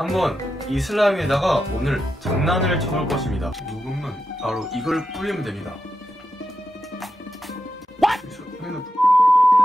한번 이 슬라임에다가 오늘 장난을 쳐볼 것입니다. 녹음은 바로 이걸 뿌리면 됩니다.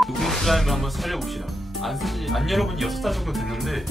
녹음 슬라임을 한번 살려봅시다. 안 쓰지, 안 열어본 지 6달 정도 됐는데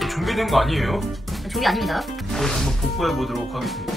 준비된 거 아니에요? 종이 아닙니다. 그래서 한번 복구해 보도록 하겠습니다.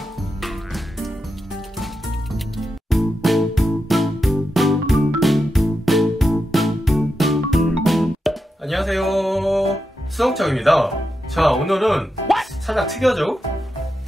안녕하세요. 수성창입니다. 자, 오늘은 살짝 특이하죠?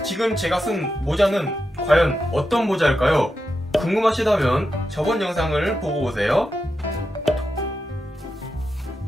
지금 제가 쓴 모자는 과연 어떤 모자일까요? 궁금하시다면 저번 영상을 보고 오세요.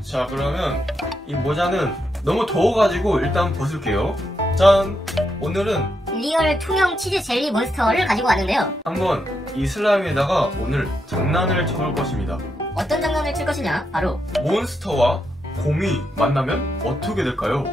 자, 그러면 이 모자는 너무 더워가지고 일단 벗을게요. 짠! 오늘은 리얼 투명 치즈 젤리 몬스터를 가지고 왔는데요. 한번 이 슬라임에다가 오늘 장난을 쳐볼 것입니다. 어떤 장난을 칠 것이냐? 바로 몬스터와 곰이 만나면 어떻게 될까요?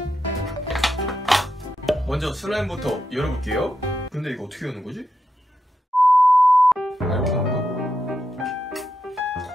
먼저 슬라임부터 열어볼게요. 근데 이거 어떻게 여는 거지? 아, 이렇게 하는 거야?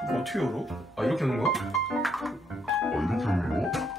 이거 어떻게 열어? 아, 이렇게 하는 거야? 아, 이렇게 하는 거?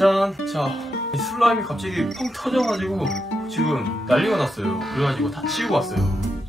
짠! 자, 이 슬라임이 갑자기 펑 터져가지고 지금 난리가 났어요. 그래가지고 다 치우고 왔어요.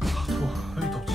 아, 더워. 왜 이렇게 덥지?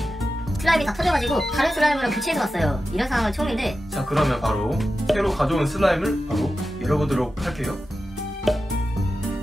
슬라임이 다 터져가지고 다른 슬라임으로 교체해서 왔어요. 이런 상황은 처음인데 자, 그러면 바로 새로 가져온 슬라임을 바로 열어보도록 할게요.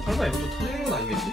설마 이것도 터지는 건 아니겠지?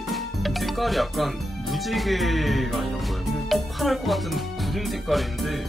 이 색깔이 약간 무지개가 아니라 뭐예요? 그냥 폭발할 것 같은 구름 색깔인데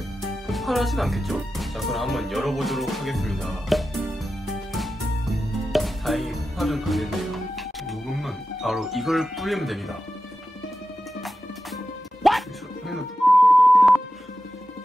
폭발하진 않겠죠? 자, 그럼 한번 열어보도록 하겠습니다. 다행히 안 됐네요. 녹음은 바로 이걸 뿌리면 됩니다.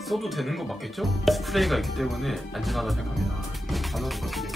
써도 되는 거 맞겠죠? 스프레이가 있기 때문에 안전하다 생각합니다. 하나도 같은데.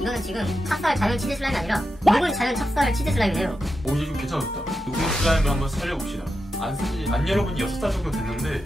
이거는 지금 찹쌀 자연 치즈 슬라임이 아니라 녹은 자연 찹쌀 치즈 슬라임이에요. 오, 이제 좀 괜찮았다. 녹음 슬라임을 한번 살려봅시다. 안 쓰지, 안지 6달 정도 됐는데.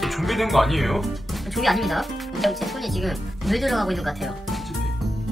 준비된 거 아니에요? 종이 아닙니다. 제 손이 지금 물 들어가고 있는 것 같아요.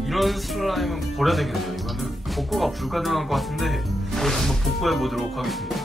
이런 슬라임은 버려야 되겠네요. 이거는 복구가 불가능한 것 같은데, 그래서 한번 복구해 보도록 하겠습니다.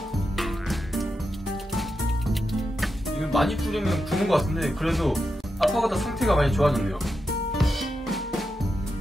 이건 많이 뿌리면 굳는 것 같은데, 그래도 아까보다 상태가 많이 좋아졌네요.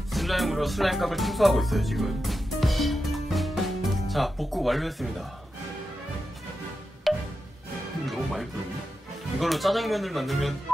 슬라임으로 슬라임 값을 청소하고 있어요, 지금. 자, 복구 완료했습니다. 음, 너무 많이 뿌렸네. 이걸로 짜장면을 만들면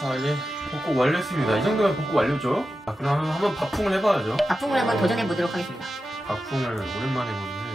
자 이제 복구 완료했습니다. 이 정도면 복구 완료죠? 자 그러면 한번 밥풍을 해봐야죠. 밥풍을 한번 도전해 보도록 하겠습니다. 밥풍을 오랜만에 보는데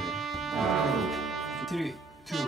3, 2, 1, GO!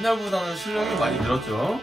옛날보다는 실력이 많이 늘었죠?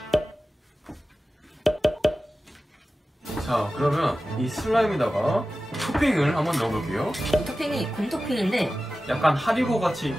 자 그러면 이 슬라임에다가 토핑을 한번 넣어볼게요. 이 토핑이 곰 토핑인데 약간 하리보 같이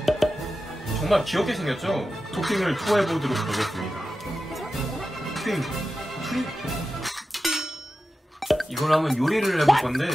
정말 귀엽게 생겼죠? 토핑을 투하해 보도록 하겠습니다. 토핑, 프리. 이걸 한번 요리를 해볼 건데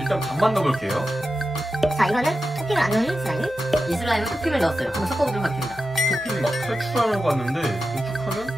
일단 반만 넣어볼게요. 자 이거는 토핑을 안 넣은 슬라임. 이 슬라임을 토핑을 넣었어요. 한번 섞어보도록 하겠습니다. 토핑 막 탈출하려고 하는데 우측하면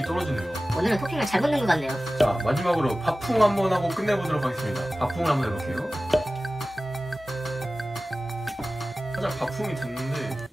토핑이 떨어지네요. 오늘은 토핑을 잘못 넣은 것 같네요. 자 마지막으로 밥풍 한번 하고 끝내보도록 하겠습니다. 밥풍을 한번 해볼게요. 살짝 밥풍이 됐는데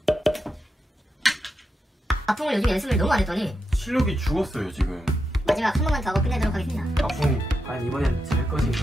밥풍을 요즘 연습을 너무 안 했더니 실력이 죽었어요 지금. 마지막 한 번만 더 하고 끝내도록 하겠습니다. 밥풍 과연 이번엔 될 것인가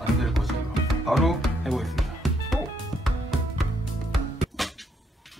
안 될 것인가 바로 해보겠습니다. 오!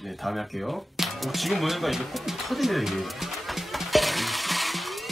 네 다음에 할게요. 오, 지금 보니까 이게 콕콕 터지네요 이게.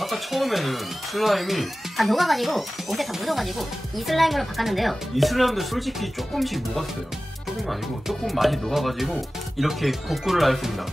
아까 처음에는 슬라임이 다 녹아가지고 옷에 다 묻어가지고 이 슬라임으로 바꿨는데요. 이 슬라임도 솔직히 조금씩 녹았어요. 조금 아니고 조금 많이 녹아가지고 이렇게 복구를 하였습니다.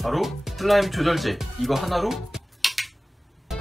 바로 슬라임 조절제 이거 하나로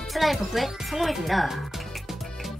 슬라임 복구에 성공했습니다.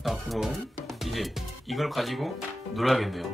자 그럼 이제 이걸 가지고 놀아야겠네요.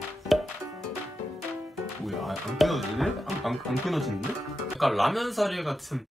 뭐야 안, 안 끊어지네? 안, 안, 안 끊어지는데? 약간 라면 사리 같은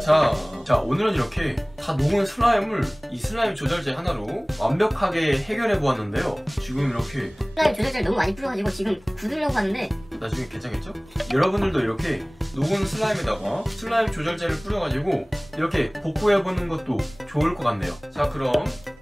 자, 자 오늘은 이렇게 다 녹은 슬라임을 이 슬라임 조절제 하나로 완벽하게 해결해 보았는데요. 지금 이렇게 슬라임 조절제를 너무 많이 뿌려가지고 지금 굳으려고 하는데 나중에 괜찮겠죠? 여러분들도 이렇게 녹은 슬라임에다가 슬라임 조절제를 뿌려가지고 이렇게 복구해보는 것도 좋을 것 같네요. 자 그럼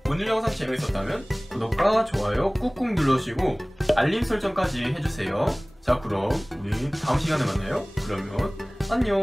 오늘 영상 재밌었다면 구독과 좋아요 꾹꾹 눌러주시고 알림 설정까지 해주세요. 자 그럼 우리 다음 시간에 만나요. 그러면 안녕